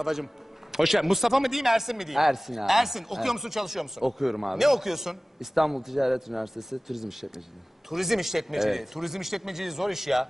Mustafa'cığım. Hoş geldin. Mustafa mı diyeyim Ersin mi diyeyim? Ersin abi. Ersin. Okuyor Evet. musun çalışıyor musun? Okuyorum abi. Ne okuyorsun? İstanbul Ticaret Üniversitesi Turizm İşletmeciliği. Turizm işletmeciliği. Evet. Turizm işletmeciliği zor iş ya.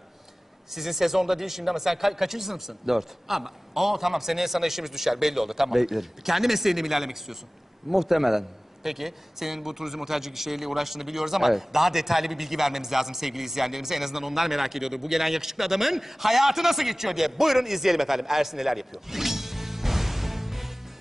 Sizin sezonda değil şimdi ama sen ka- kaçıncı sınıfsın? Dört. Ama o tamam seneye sana işimiz düşer belli oldu tamam. Beklerim. Kendi mesleğinde mi ilerlemek istiyorsun? Muhtemelen. Peki senin bu turizm otelcilik işleriyle uğraştığını biliyoruz ama Evet. daha detaylı bir bilgi vermemiz lazım sevgili izleyenlerimize. En azından onlar merak ediyordur. Bu gelen yakışıklı adamın hayatı nasıl geçiyor diye. Buyurun izleyelim efendim. Ersin neler yapıyor?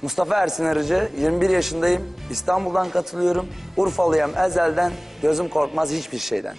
Mustafa Ersin Arıcı, 21 yaşındayım. İstanbul'dan katılıyorum. Urfalıyım ezelden. Gözüm korkmaz hiçbir şeyden.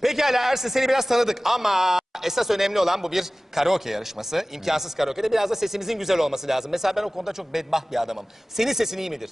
Pekala Ersin seni biraz tanıdık ama esas önemli olan bu bir karaoke yarışması. İmkansız karaoke'de biraz da sesimizin güzel olması lazım. Mesela ben o konuda çok bedbaht bir adamım. Senin sesin iyi midir?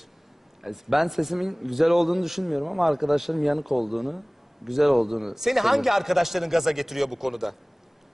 Ben sesimin güzel olduğunu düşünmüyorum ama arkadaşlarım yanık olduğunu, güzel olduğunu. Seni hangi arkadaşların gaza getiriyor bu konuda?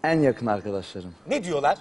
En yakın arkadaşlarım. Ne diyorlar?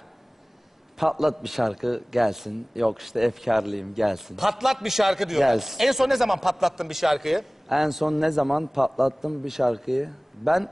Patlat bir şarkı gelsin. Yok işte efkarlıyım gelsin. Patlat bir şarkı diyorlar. Gelsin. En son ne zaman patlattın bir şarkıyı? En son ne zaman patlattım bir şarkıyı? Ben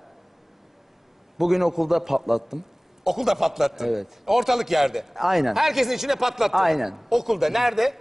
bugün okulda patlattım. Okulda patlattın. Evet. Ortalık yerde. Aynen. Herkesin içine patlattın. Aynen. Okulda. Nerede?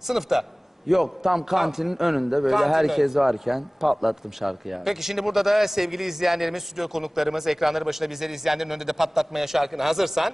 Sınıfta. Yok tam kantinin önünde böyle Kantinin herkes varken patlattım şarkıyı yani. Peki şimdi burada da sevgili izleyenlerimiz, stüdyo konuklarımız, ekranları başında bizleri izleyenlerin önünde de patlatmaya şarkını hazırsan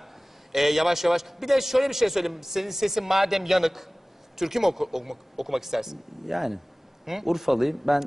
e, yavaş yavaş. Bir de şöyle bir şey söyleyeyim. Senin sesin madem yanık, türkü mü oku- okumak, okumak istersin? Yani Urfalıyım ben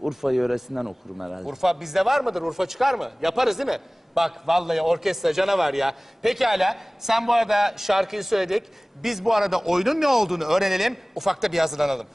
Urfa yöresinden okurum herhalde. Urfa bizde var mıdır? Urfa çıkar mı? Yaparız değil mi? Bak vallahi orkestra canavar ya. Pekala sen bu arada şarkıyı söyledik. Biz bu arada oyunun ne olduğunu öğrenelim. Ufakta bir hazırlanalım.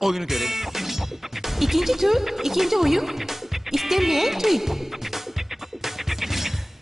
Oyunu görelim. İkinci tur, ikinci oyun. İstenmeyen tüy.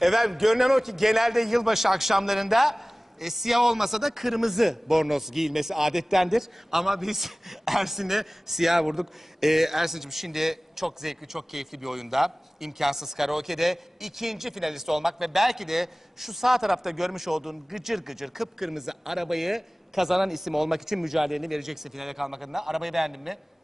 Efendim görünen o ki genelde yılbaşı akşamlarında e, siyah olmasa da kırmızı bornoz giyilmesi adettendir. Ama biz Ersin'e siyah vurduk. E, Ersin'cim şimdi çok zevkli, çok keyifli bir oyunda. imkansız karaoke'de ikinci finalist olmak ve belki de şu sağ tarafta görmüş olduğun gıcır gıcır kıpkırmızı arabayı kazanan isim olmak için mücadeleni vereceksin finale kalmak adına. Arabayı beğendin mi?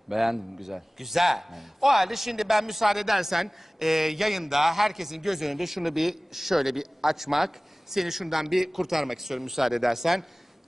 Beğendim güzel. Güzel. O halde şimdi ben müsaade edersen e, yayında herkesin göz önünde şunu bir şöyle bir açmak. Seni şundan bir kurtarmak istiyorum müsaade edersen.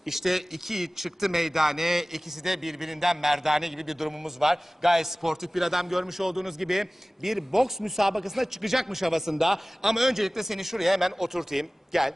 İşte iki yiğit çıktı meydane, ikisi de birbirinden merdane gibi bir durumumuz var. Gayet sportif bir adam görmüş olduğunuz gibi bir boks müsabakasına çıkacakmış havasında. Ama öncelikle seni şuraya hemen oturtayım. Gel.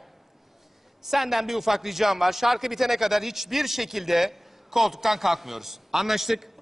Senden bir ufak ricam var. Şarkı bitene kadar hiçbir şekilde koltuktan kalkmıyoruz. Anlaştık?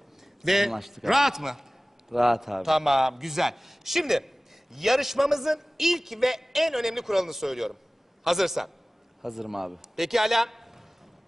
Ve Anlaştık abi. rahat mı? Rahat abi. Tamam, güzel. Şimdi yarışmamızın ilk ve en önemli kuralını söylüyorum. Hazırsan. Hazırım abi. Pekala.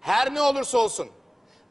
Her ne olursa olsun,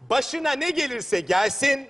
başına ne gelirse gelsin,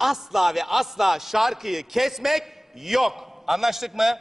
asla ve asla şarkıyı kesmek yok. Anlaştık mı?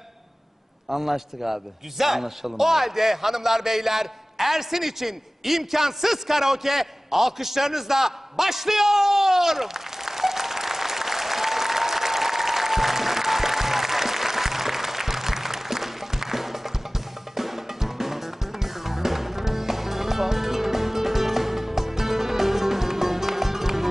Anlaştık abi. Güzel. Anlaşalım. o abi. halde hanımlar beyler Ersin için imkansız karaoke alkışlarınızla başlıyor.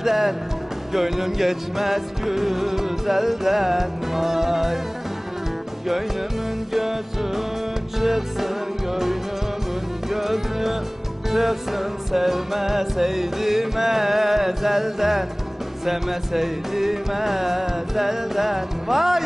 Güzelden Gönlüm geçmez güzelden vay. Gönlümün gözü çıksın Gönlümün gözü çıksın. Sevmeseydim ezelden Sevmeseydim ezelden Vay!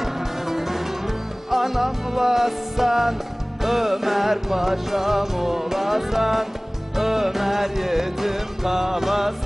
Anam olasan Ömer paşam olasan Ömer yetim kalasan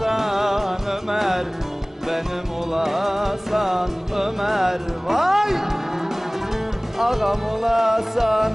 Ağam olasan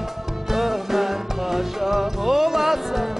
Ömer paşam olasan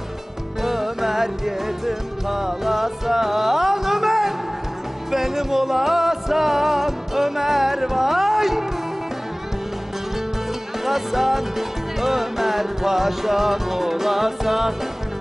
Ömer yetim kalasan. Ömer benim olasan Ömer vay. Hasan Ömer Paşam olasan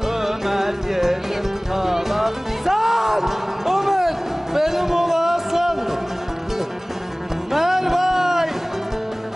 Ömer yerim kalan Ömer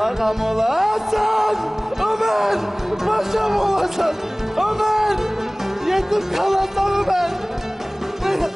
Ağam olasan Ömer! Paşam olasın! Ömer! Yetim kalasın Ömer! Benim,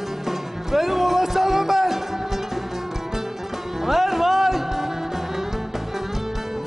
benim olasın Ömer! Ömer vay!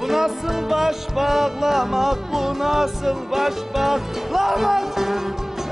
Bu nasıl baş bağlamak, bu nasıl baş bağlamak?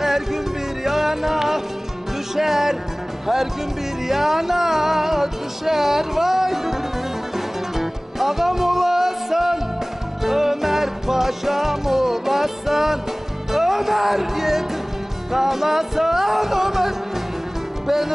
Her gün bir yana düşer, her gün bir yana düşer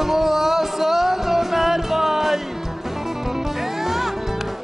olasın Ömer vay.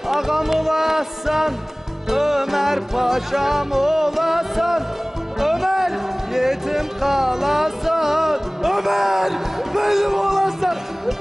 Ağam olasın, Ömer paşam olasın, Ömer yetim kalasın, Ömer benim olasın,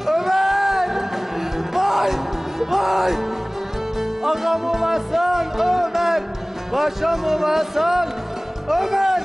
Ömer. Vay, vay. Ağam olasın Ömer, paşam olasın Ömer,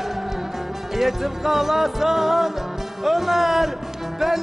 yetim kalasın Ömer,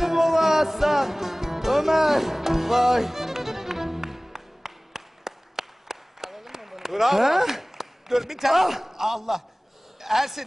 benim olasın Ömer, vay. Bravo. He? Dur bir tane. Allah. Ersin.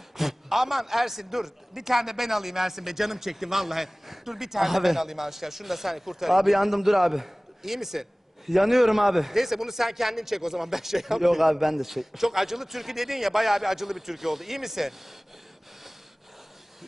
Aman Ersin dur. Bir tane de ben alayım Ersin Bey. Canım çekti vallahi. Dur bir tane de Abi. ben alayım aşkına. Şunu da sen kurtarayım. Abi yandım dur abi. İyi misin? Yanıyorum abi. Neyse bunu sen kendin çek o zaman ben şey yapmayayım. Yok abi ben de şey. Çok acılı türkü dedin ya bayağı bir acılı bir türkü oldu. İyi misin?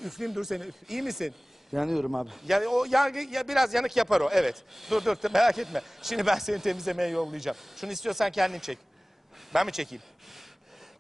Üfleyeyim dur seni. İyi misin? Yanıyorum abi. Yani o yargı ya biraz yanık yapar o evet. Dur dur merak etme. Şimdi ben seni temizlemeye yollayacağım. Şunu istiyorsan kendin çek. Ben mi çekeyim?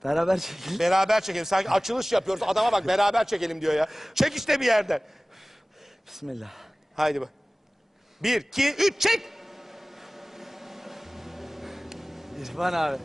Beraber çekelim. Beraber çekelim. Sanki açılış yapıyoruz. Adama bak beraber çekelim diyor ya. Çek işte bir yerden. Bismillah. Haydi bak. Bir, iki, üç, çek. İrfan abi.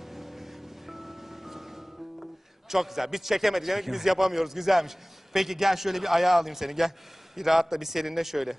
Çok güzel. Biz çekemedik. Demek ki biz yapamıyoruz. Güzelmiş. Peki gel şöyle bir ayağa alayım seni. Gel. Bir rahatla bir serinle şöyle.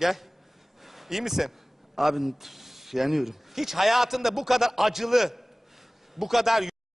Gel. İyi misin? Abi yanıyorum. Hiç hayatında bu kadar acılı, bu kadar